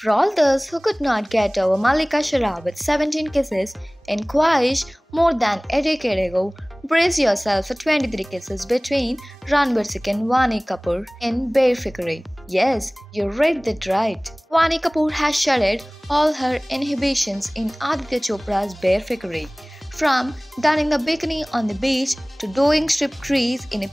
For all those who could not get over Mallika Sherawat with 17 kisses in Khwahish more than a decade ago, brace yourself for 23 kisses between Ranveer Singh and Vaani Kapoor in Befikre. Yes, you read that right. Vaani Kapoor has shattered all her inhibitions in Aditya Chopra's Befikre. From donning the bikini on the beach to doing strip trees in a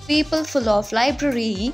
people full of library,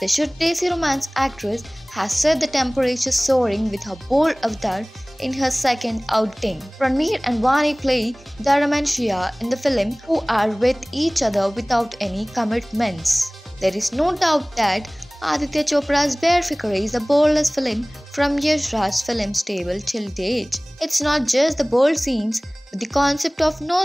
the Shuddh Desi romance actress has set the temperature soaring with her bold avatar in her second outing. Ranveer and Vaani play Dharam and Shreya in the film who are with each other without any commitments. There is no doubt that Aditya Chopra's Befikre is the boldest film from Yash Raj's film stable till date. It's not just the bold scenes, but the concept of no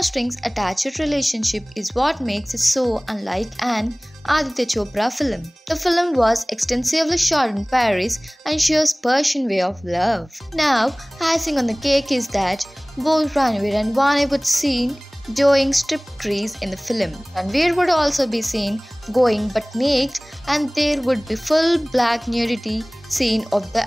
strings attached relationship is what makes it so unlike an Aditya Chopra film. The film was extensively shot in Paris and shows Parisian way of love. Now, icing on the cake is that both Ranveer and Vaani would seen doing strip trees in the film. Ranveer would also be seen going but naked and there would be full black nudity scene of the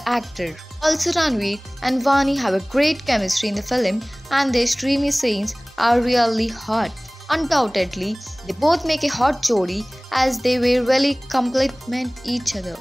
actor. Also Ranveer and Vaani have a great chemistry in the film and their streamy scenes are really hot. Undoubtedly, they both make a hot jodi as they will really complement each other.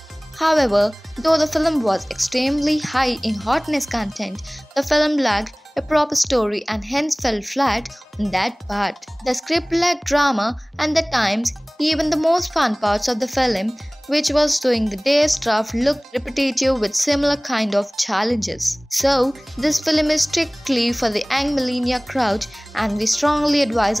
However, though the film was extremely high in hotness content, the film lacked a proper story and hence fell flat on that part. The script lacked drama and at times even the most fun parts of the film which was doing the day's stuff looked repetitive with similar kind of challenges. So, this film is strictly for the young millennial crowd and we strongly advise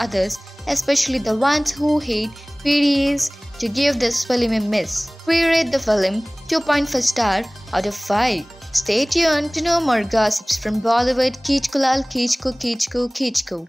others, especially the ones who hate PDAs, to give this film a miss. We rate the film 2.5 star out of 5. Stay tuned to know more gossips from Bollywood. Keech Kulal, Keechko, Keechko, Keechko.